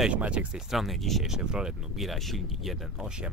Cześć, Maciek z tej strony. Dzisiaj Chevrolet Nubira, silnik 1.8,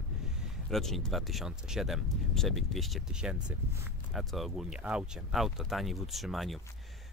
rocznik 2007, przebieg 200 tysięcy. A co ogólnie aucie? Auto tanie w utrzymaniu.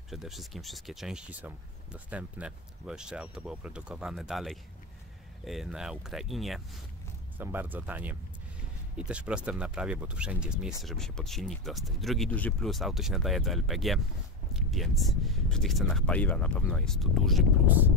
Przede wszystkim wszystkie części są dostępne, bo jeszcze auto było produkowane dalej y, na Ukrainie. Są bardzo tanie i też proste w naprawie, bo tu wszędzie jest miejsce, żeby się pod silnik dostać. Drugi duży plus, auto się nadaje do LPG, więc przy tych cenach paliwa na pewno jest to duży plus.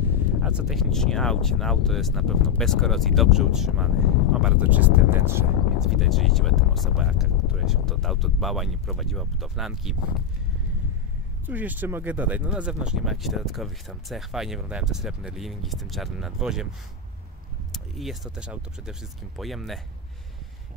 A co technicznie aucie? Auto jest na pewno bez korozji, dobrze utrzymane, ma bardzo czyste wnętrze, więc widać, że jeździła tym osoba, która się to auto dbała i nie prowadziła budowlanki. Cóż jeszcze mogę dodać? No na zewnątrz nie ma jakichś dodatkowych tam cech, fajnie wyglądają te srebrne linki z tym czarnym nadwoziem. I jest to też auto przede wszystkim pojemne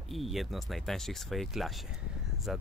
i jedno z najtańszych w swojej klasie. Za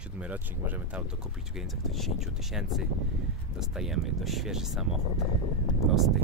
2007 rocznik możemy to auto kupić w granicach do 10 tysięcy. Dostajemy dość świeży samochód, prosty.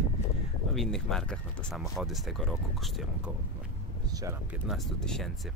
No w innych markach no to samochody z tego roku kosztują około no, strzelam 15 tysięcy.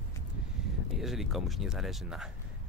Jeżeli komuś nie zależy na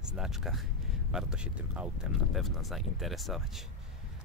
znaczkach, warto się tym autem na pewno zainteresować.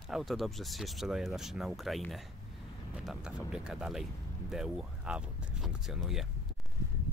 Auto dobrze się sprzedaje zawsze na Ukrainę, bo tam ta fabryka dalej DU Awod funkcjonuje.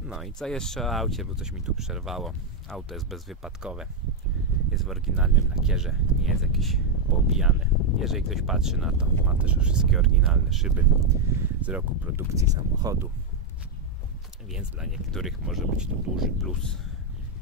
No i co jeszcze o aucie, bo coś mi tu przerwało. Auto jest bezwypadkowe. Jest w oryginalnym lakierze, nie jest jakieś poobijane. Jeżeli ktoś patrzy na to, ma też wszystkie oryginalne szyby z roku produkcji samochodu. Więc dla niektórych może być to duży plus.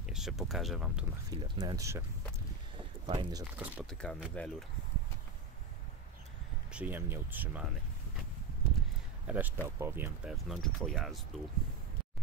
Jeszcze pokażę Wam tu na chwilę wnętrze. Fajny, rzadko spotykany welur. Przyjemnie utrzymany. Resztę opowiem wewnątrz pojazdu.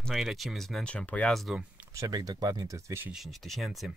No i lecimy z wnętrzem pojazdu. Przebieg dokładnie to jest 210 tysięcy.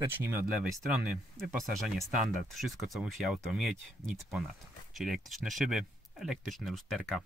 Zacznijmy od lewej strony. Wyposażenie standard. Wszystko co musi auto mieć, nic ponad. Czyli elektryczne szyby, elektryczne lusterka.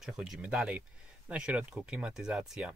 Przechodzimy dalej. Na środku klimatyzacja.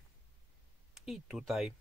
I tutaj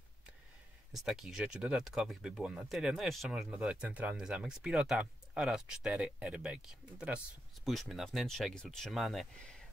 z takich rzeczy dodatkowych by było na tyle. No jeszcze można dodać centralny zamek z pilota oraz cztery airbaги. No teraz spójrzmy na wnętrze, jak jest utrzymane.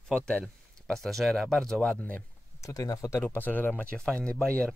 Fotel pasażera, bardzo ładny. Tutaj na fotelu pasażera macie fajny bajer.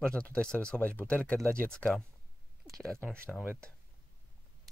Można tutaj sobie schować butelkę dla dziecka, czy jakąś nawet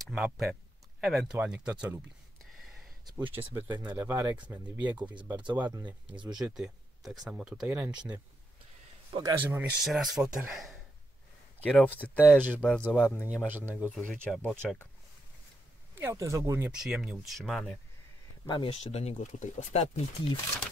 mapę, ewentualnie kto co lubi. Spójrzcie sobie tutaj na lewarek, zmiany biegów, jest bardzo ładny, niezużyty. Tak samo tutaj ręczny. Pokażę Wam jeszcze raz fotel. Kierowcy też jest bardzo ładny, nie ma żadnego zużycia, boczek. I auto jest ogólnie przyjemnie utrzymane. Mam jeszcze do niego tutaj ostatni TIF.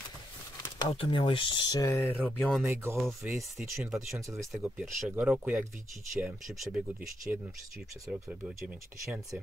Auto miało jeszcze robionego w styczniu 2021 roku. Jak widzicie, przy przebiegu 201 przez, przez rok zrobiło 9000.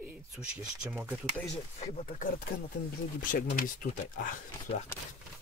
I cóż jeszcze mogę tutaj, że chyba ta kartka na ten drugi przegląd jest tutaj. Ach, tak,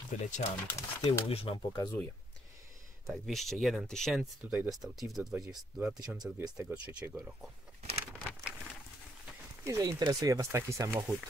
wyleciała mi tam z tyłu, już Wam pokazuję. Tak, 201 tysięcy, tutaj dostał TIF do 20, 2023 roku. Jeżeli interesuje Was taki samochód,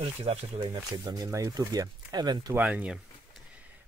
możecie zawsze tutaj napisać do mnie na YouTubie, ewentualnie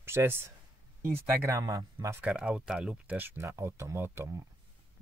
przez Instagrama Mafkar Auta lub też na Otomoto.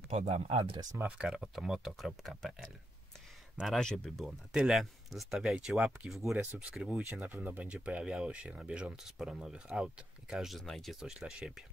Podam adres mafkarotomoto.pl. Na razie by było na tyle. Zostawiajcie łapki w górę, subskrybujcie, na pewno będzie pojawiało się na bieżąco sporo nowych aut i każdy znajdzie coś dla siebie.